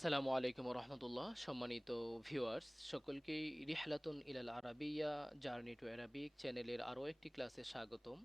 আসসালামু আলাইকুম রহমতুল্লাহ। সম্মানিত ভিউয়ার্স সকলকেই রিহলাতুন ইলাল আরাবিয়া জার্নি টু অ্যারাবিক চ্যানেলের আরও একটি ক্লাসে স্বাগতম।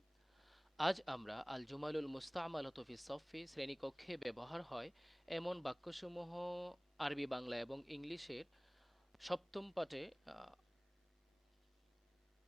আজ আমরা আল জুমালুল মুস্তামালত ফি সফি শ্রেণীকক্ষে ব্যবহার হয় এমন বাক্যসমূহ আরবি বাংলা এবং ইংলিশের সপ্তম আহ,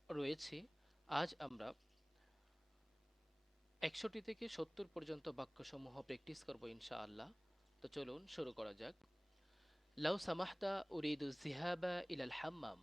রয়েছি। আজ আমরা একশোটি থেকে সত্তর পর্যন্ত বাক্যসমূহ প্র্যাকটিস করব ইনশাআল্লাহ। তো চলুন শুরু করা যাক। লাউ সামাহতা উরিদু জিহাবা ইলাল হাম্মাম।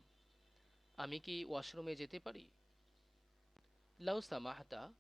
আমি কি ওয়াশরুমে যেতে পারি? লাউ সামাহতা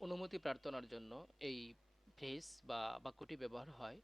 অনুমতি প্রার্থনার জন্য এই ফ্রেজ বা বাক্যটি ব্যবহার হয়।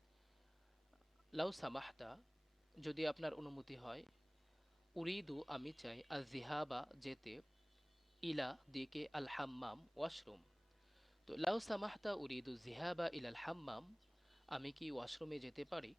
লাউ সামাহতা যদি আপনার অনুমতি হয়, উরিদু আমি চাই আল জিহাবা যেতে ইলা দিকে আল হাম্মাম ওয়াশরুম। তো লাউ সামাহতা উরিদু জিহাবা ইলাল হাম্মাম, আমি কি ওয়াশরুমে যেতে পারি?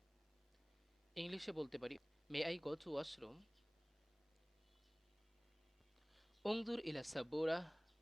ইংলিশে বলতে পারি may I go to washroom অংজুর ইলা সাব্বুরা,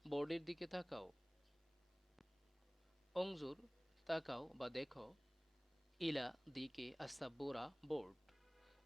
বোর্ডের দিকে তাকাও। অংজুর, তাকাও বা দেখো। ইলা দিকে আসাব্বোরা বোর্ড।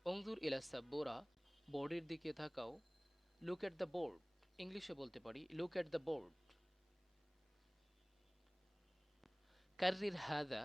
অংজুর ইলা সাব্বোরা, বোর্ডের দিকে তাকাও। লুক এট দ্য বোর্ড ইংলিশে বলতে পারি লুক এট দ্য বোর্ড কার্রির হাদা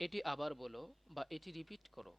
এটি আবার বলো বা এটি রিপিট করো।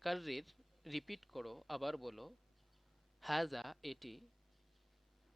কার্রির রিপিট করো, আবার বলো, হাজা এটি।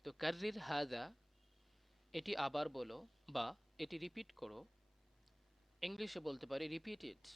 তো কার্রির, হাজা এটি আবার বলো বা এটি রিপিট করো। ইংলিশে বলতে পারি রিপিট ইট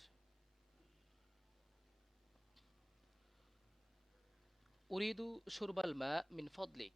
উরিদু সুরবাল মা মিন ফদলিক।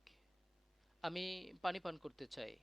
আমি পানি পান করতে চাই।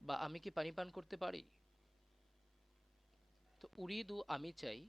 বা আমি কি পানি পান করতে পারি? তো উরিদু আমি চাই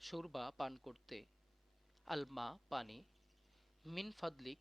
সুরবা পান করতে, আলমা পানি, মিন ফাদলিক,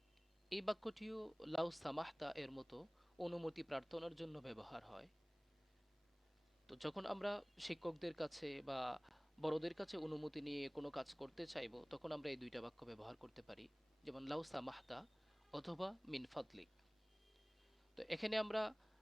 এই বাক্যটিও লাউ সামাহতা এর মতো অনুমতি প্রার্থনার জন্য ব্যবহার হয়। তো যখন আমরা শিক্ষকদের কাছে বা বড়দের কাছে অনুমতি নিয়ে কোনো কাজ করতে চাইব, তখন আমরা এই দুইটা বাক্য ব্যবহার করতে পারি, যেমন লাউ সামাহতা অথবা মিন ফাদলিক। তো এখানে আমরা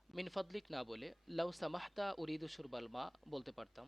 মিন ফাদলিক না বলে লাউ সামাহতা উরিদু সুরবাল মা বলতে পারতাম।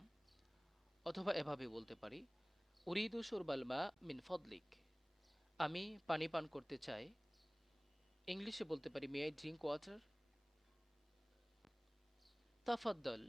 অথবা এভাবে বলতে পারি, উরিদু সুরবাল মা মিন ফদলিক। আমি পানি পান করতে চাই। ইংলিশে বলতে পারি মে আই ড্রিঙ্ক ওয়াটার তাফাদ্দল,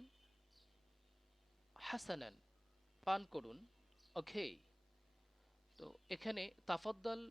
হাসানান, পান করুন। ওকে। তো এখানে তাফাদ্দল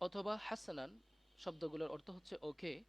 অথবা হাসানান শব্দগুলোর অর্থ হচ্ছে ওকে।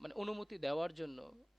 মানে অনুমতি দেওয়ার জন্য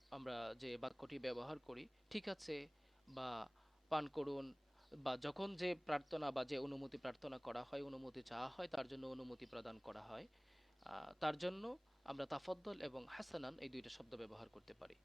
আমরা যে বাক্যটি ব্যবহার করি, ঠিক আছে বা পান করুন বা যখন যে প্রার্থনা বা যে অনুমতি প্রার্থনা করা হয়, অনুমতি চাওয়া হয়, তার জন্য অনুমতি প্রদান করা হয়। তার জন্য আমরা তাফদ্দল এবং হাসানান এই দুইটা শব্দ ব্যবহার করতে পারি।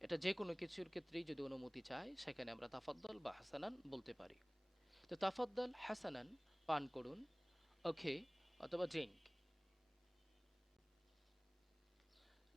এটা যে কোনো কিছুর ক্ষেত্রেই যদি অনুমতি চায়, সেখানে আমরা তাফদ্দল বা হাসানান বলতে পারি। তো তাফদ্দল, হাসানান পান করুন, ওকে, অথবা ড্রিঙ্ক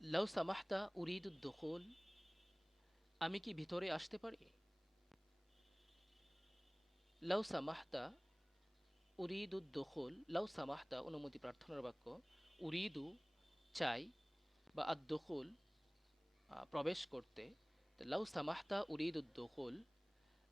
লাউ সামাহতা উরিদুদ দুখুল, আমি কি ভিতরে আসতে পারি? লাউ সামাহতা উরিদুদ দুখুল লাউ সামাহতা অনুমতি প্রার্থনার বাক্য. উরিদু চাই বা আদ দুখুল প্রবেশ করতে. লাউ সামাহতা উরিদুদ দুখুল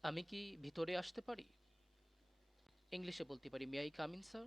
আমি কি ভিতরে আসতে পারি? ইংলিশে বলতে পারি মে আই কামিন স্যার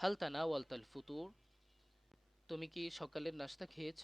হাল তানাওয়ালতাল ফুতুর তুমি কি সকালের নাস্তা খেয়েছ?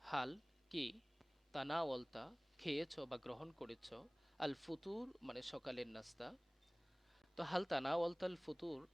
হাল কি? তানাওয়ালতা খেয়েছ বা গ্রহণ করেছ, আল ফুতুর মানে সকালের নাস্তা। তো হাল তানাওয়ালতাল ফুতুর,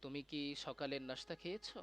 তুমি কি সকালের নাস্তা খেয়েছ?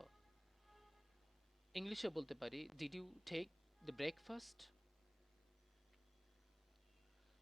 ইংলিশে বলতে পারি did you take the breakfast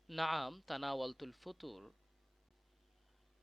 নাম তানাওয়ালতুল ফুতুর।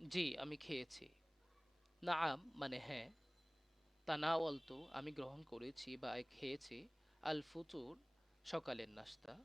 জি, আমি খেয়েছি। নাম মানে হ্যাঁ। তানাওয়ালতু আমি গ্রহণ করেছি বা খেয়েছি। আল ফুতুর, সকালের নাস্তা।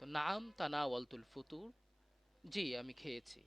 তো নাম তানা ওয়ালতুল ফুতুর। জি, আমি খেয়েছি।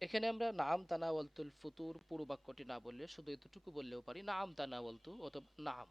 এখানে আমরা নাম তানা ওয়ালতুল ফুতুর পুরো বাক্যটি না বললে, শুধু এতটুকু বললেও পারি, নাম তানাওয়ালতু অথবা নাম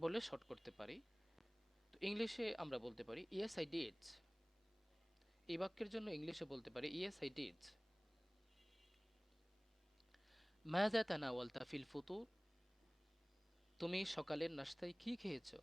বলে শর্ট করতে পারি। তো ইংলিশে আমরা বলতে পারি ইয়েস আই ডিড এই বাক্যের জন্য ইংলিশে বলতে পারি ইয়েস আই ডিড মাযা ওয়ালতা ফিল ফুতুর? তুমি সকালের নাস্তায় কি খেয়েছো?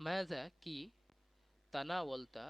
মায়াজা, কি? তানাওয়ালতা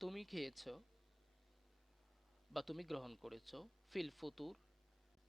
তুমি খেয়েছ বা তুমি গ্রহণ করেছ ফিল ফুতুর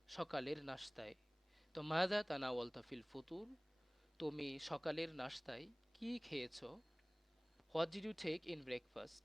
সকালের নাস্তায় তো মায়াজা তানাওয়ালতা ফিল ফুতুর, তুমি সকালের নাস্তায় কি খেয়েছ? What did you take in breakfast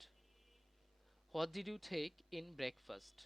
what did you take in breakfast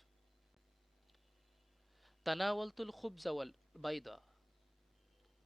তানাওয়ালতুল খুবজা ওয়াল বাইদা,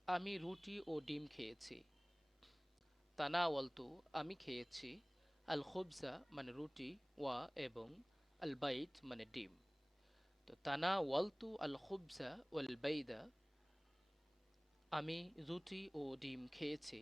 আমি রুটি ও ডিম খেয়েছি। তানাওয়ালতু আমি খেয়েছি আল খুবজা মানে রুটি ওয়া এবং আল বাইত মানে ডিম। তো তানাওয়ালতু আল খুবজা ওয়াল বাইদা আমি রুটি ও ডিম খেয়েছি।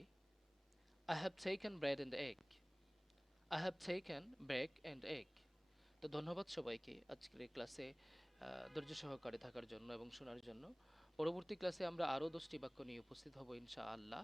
I have taken bread and egg I have taken break and egg তো ধন্যবাদ সবাইকে আজকের এই ক্লাসে ধৈর্য সহকারে থাকার জন্য এবং শোনার জন্য। পরবর্তী ক্লাসে আমরা আরও দশটি বাক্য নিয়ে উপস্থিত হব ইনশা আল্লাহ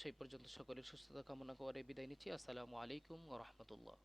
সেই পর্যন্ত সকলের সুস্থতা কামনা করে বিদায় নিচ্ছি। আসসালামু আলাইকুম রহমতুল্লাহ।